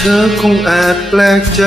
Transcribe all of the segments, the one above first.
เธอคงอาจแปลกใจ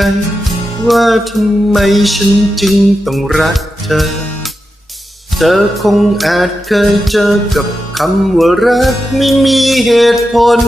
ว่าทำไมฉันจึงต้องรักเธอ เธอคงอาจเคยเจอกับคำว่ารักไม่มีเหตุผล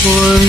คือ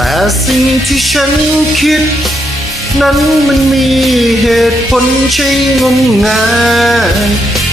แต่สิ่งที่ฉันคิด นั้นมันมีเหตุผลใช่งมงาย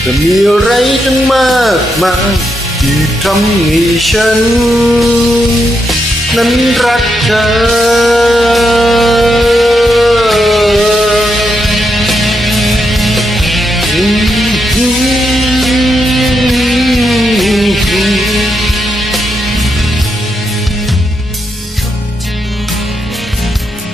แต่มีอะไรตั้งมากมายที่ทำให้ฉัน นั้นรักเธอ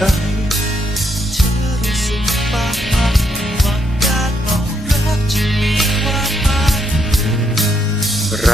ร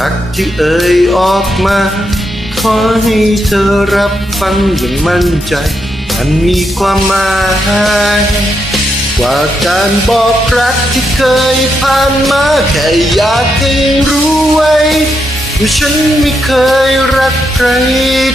ักที่เอ่ยออกมา ขอให้เธอรับฟังอย่างมั่นใจ มันมีความหมายกว่าการบอกรักที่เคยผ่านมาแค่อยากให้รู้ไว้ว่าฉันไม่เคยรักใคร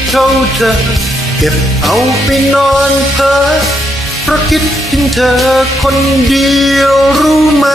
เท่าเธอ ก็บเอาไปนอนเพ้อเพราะคิดถึงเธอคนเดียวรู้ไหม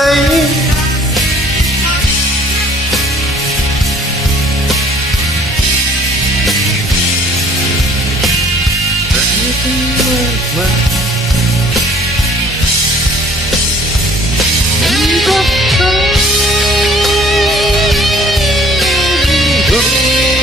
แ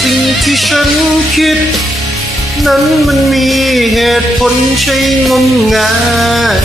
สิ่งที่ฉันคิด นั้นมันมีเหตุผลใช่งมงาย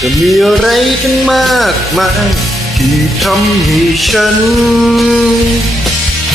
ก็มีอะไรกันมากมายที่ทำให้ฉัน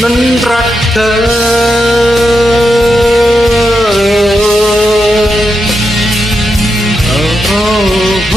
นั้นรักเธอโอ้โห